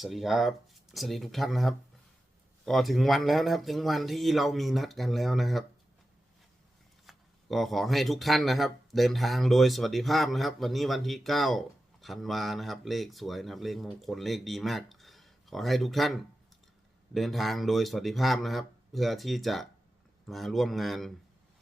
สวัสดีครับ สวัสดีทุกท่านนะครับ ก็ถึงวันแล้วนะครับ ถึงวันที่เรามีนัดกันแล้วนะครับ ก็ขอให้ทุกท่านนะครับ เดินทางโดยสวัสดิภาพนะครับ วันนี้วันที่เก้าธันวานะครับ เลขสวยนะครับ เลขมงคลเลขดีมาก ขอให้ทุกท่าน เดินทางโดยสวัสดิภาพนะครับ เพื่อที่จะมาร่วมงาน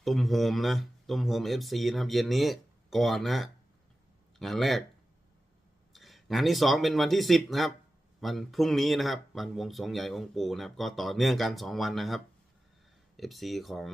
ตุ้มโฮมนะ ตุ้มโฮม FC นะครับ เย็นนี้ก่อนนะ งานแรก งานที่สองเป็นวันที่สิบนะครับ วันพรุ่งนี้นะครับ วันวงสวงใหญ่องค์ปู่นะครับ ก็ต่อเนื่องกันสองวันนะครับ FC ของ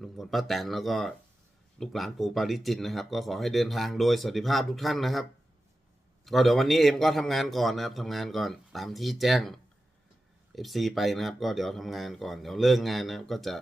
ลุงพลป้าแตนแล้วก็ลูกหลานปู่ปาริจิตนะครับ ก็ขอให้เดินทางโดยสวัสดิภาพทุกท่านนะครับ ก็เดี๋ยววันนี้เอ็มก็ทำงานก่อนนะครับทำงานก่อนตามที่แจ้ง FC ไปนะครับ ก็เดี๋ยวทำงานก่อนเดี๋ยวเลิกงานนะครับ ก็จะ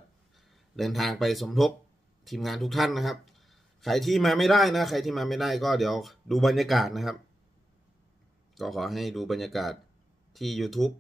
เดินทางไปสมทบทีมงานทุกท่านนะครับ ใครที่มาไม่ได้นะ ใครที่มาไม่ได้ก็เดี๋ยวดูบรรยากาศนะครับ ก็ขอให้ดูบรรยากาศ ที่ YouTube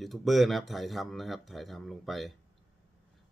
ยูทูบเบอร์นะครับ ถ่ายทำนะครับ ถ่ายทำลงไป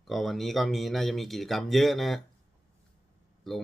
ก็วันนี้ก็มีน่าจะมีกิจกรรมเยอะนะ ลง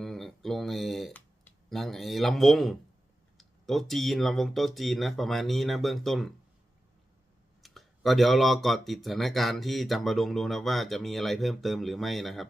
ลงไอ้นั่งไอ้ลำวง โต๊ะจีนลำวงโต๊ะจีนนะ ประมาณนี้นะเบื้องต้น ก็เดี๋ยวรอกอดติดสถานการณ์ที่จำปาดงดูนะว่าจะมีอะไรเพิ่มเติมหรือไม่นะครับ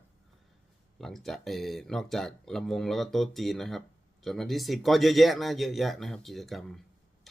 หลังจากเออนอกจากลำวงแล้วก็โต๊ะจีนนะครับจนวันที่สิบก็เยอะแยะนะเยอะแยะนะครับ กิจกรรม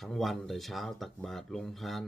ทั้งวันแต่เช้าตักบาตรลงทาน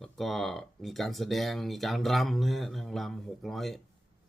แล้วก็มีการแสดงมีการรำนะฮะนางรำหกร้อย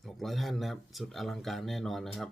หกร้อยท่านนะครับ สุดอลังการแน่นอนนะครับ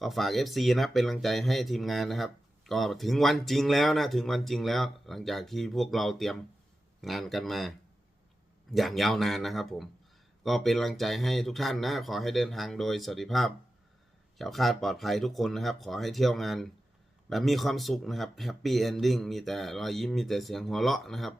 ก็ฝาก FC นะเป็นกำลังใจให้ทีมงานนะครับ ก็ถึงวันจริงแล้วนะถึงวันจริงแล้ว หลังจากที่พวกเราเตรียมงานกันมา อย่างยาวนานนะครับ ผม ก็เป็นกำลังใจให้ทุกท่านนะ ขอให้เดินทางโดยสวัสดิภาพแคล้วคาดปลอดภัยทุกคนนะครับ ขอให้เที่ยวงาน แบบมีความสุขนะครับแฮปปี้เอนดิ้งมีแต่รอยยิ้มมีแต่เสียงหัวเราะนะครับ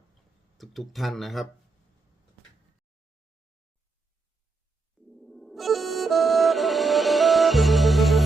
ทุกๆท่านนะครับว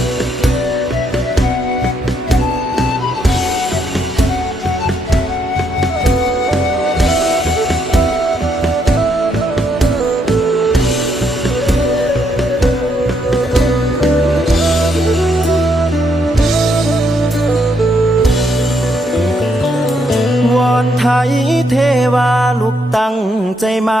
ลูกตั้งใจมา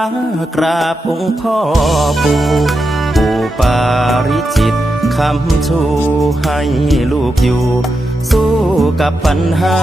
กราบองค์พ่อปู่ปู่ปาริจิตคำชูให้ลูกอยู่ สู้กับปัญหา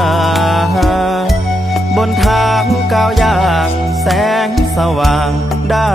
บนทางก้าวย่าง แสงสว่างได้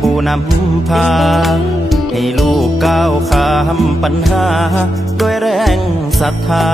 ปูนำพา ให้ลูกก้าวข้ามปัญหา ด้วยแรงศรัทธา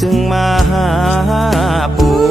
จึงมาหาปู่ปู่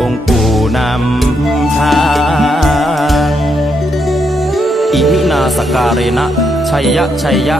องค์ปู่นำทาง อิมินาสการเรณะ ชัยยะ ชัยยะ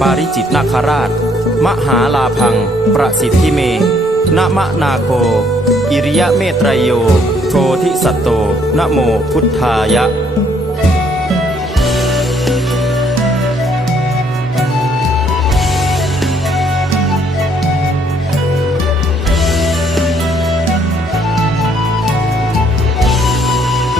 ปาริจิตนาคราช มหาลาพัง ประสิทธิเมนมะนาโคอิริยะเมตรยโย โทธิสัตโตนะโมพุทธายะ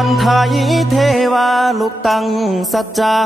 วอนไทยเทวาลูกตั้งสัจจา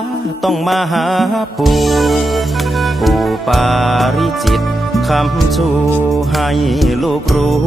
ต้องมาหาปู่ปู่ปาริจิตคำชูให้ลูกรู้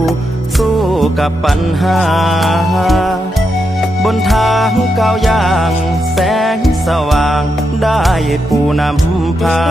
สู้กับปัญหา บนทางก้าวย่าง แสงสว่างได้ปู่นำพา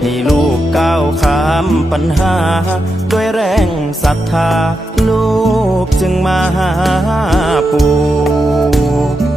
ให้ลูกก้าวข้ามปัญหา ด้วยแรงศรัทธา ลูกจึงมาหาปู่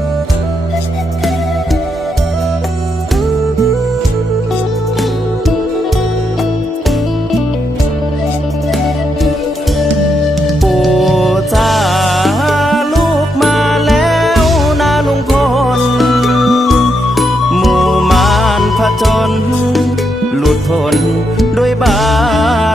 หลุดพ้นด้วยบา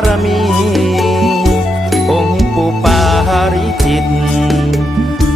รมี องค์ปู่ปาริจิต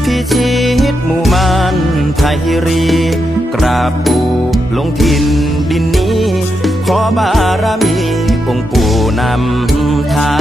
พิชิตหมู่มานไทยรี กราบปู่ลงทินดินนี้ ขอบารมี องค์ปู่นำทา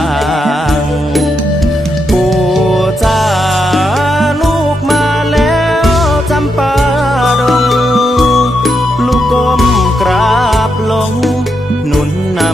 ง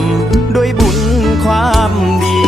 ำด้วยบุญความดี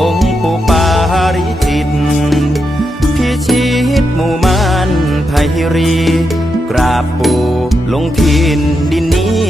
องค์ปู่ปาริจิตพิชิตหมู่มานไพรี กราบปู่ลงทินดินนี้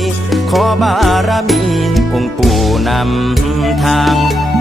ขอบารมีองค์ปู่นำทาง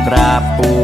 กราบปู่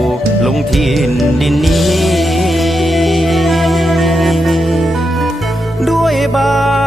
ลงทินดินนี้ ด้วยบา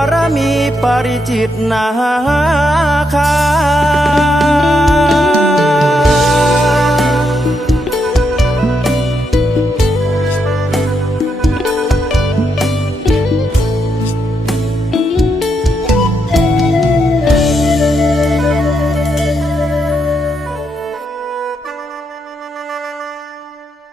ปริจิตนาคา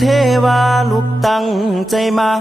เทวาลูกตั้งใจมา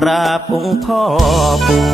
กราบองค์พ่อปู่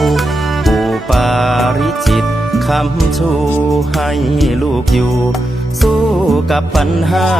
ปู่ปาริจิตคำชูให้ลูกอยู่ สู้กับปัญหา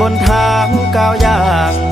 บนทางก้าวย่าง